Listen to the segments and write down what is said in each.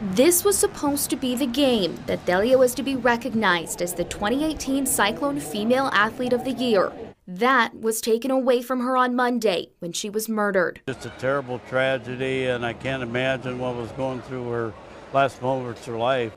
This was supposed to be the game that Celia was to be recognized as the 2018 Cyclone Female Athlete of the Year. That was taken away from her on Monday when she was murdered. It's a terrible tragedy, and I can't imagine what was going through her last moments of life.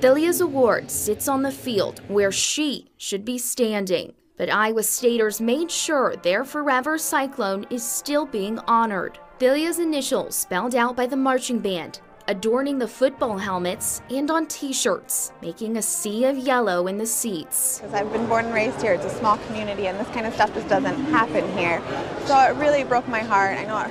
Celia's award sits on the field where she should be standing. But Iowa Staters made sure their forever cyclone is still being honored. Celia's initials spelled out by the marching band adorning the football helmets and on t-shirts, making a sea of yellow in the seats. Because I've been born and raised here, it's a small community and this kind of stuff just doesn't happen here. So it really broke my heart. I know it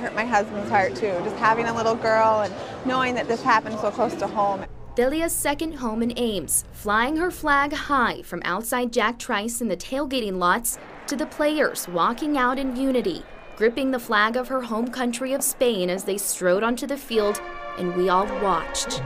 hurt my husband's heart too, just having a little girl and knowing that this happened so close to home. Celia's second home in Ames, flying her flag high from outside Jack Trice in the tailgating lots to the players walking out in unity, gripping the flag of her home country of Spain as they strode onto the field and we all watched.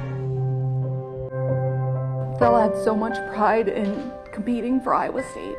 Bella had so much pride in competing for Iowa State.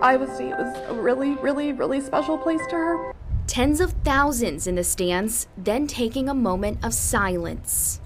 Iowa State was a really, really, really special place to her. Tens of thousands in the stands, then taking a moment of silence.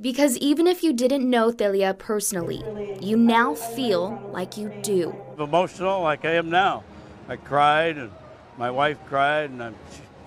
Because even if you didn't know Celia personally, you now feel like you do. Emotional like I am now. I cried and my wife cried and I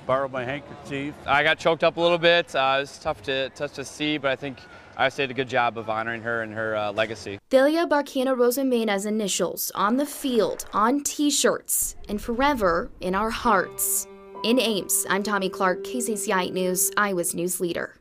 borrowed my handkerchief. I got choked up a little bit. Uh, it was tough to, tough to see, but I think I did a good job of honoring her and her uh, legacy. Celia Barquin Arozamena's initials on the field, on t-shirts, and forever in our hearts. In Ames, I'm Tommy Clark, KCCI News, Iowa's news leader.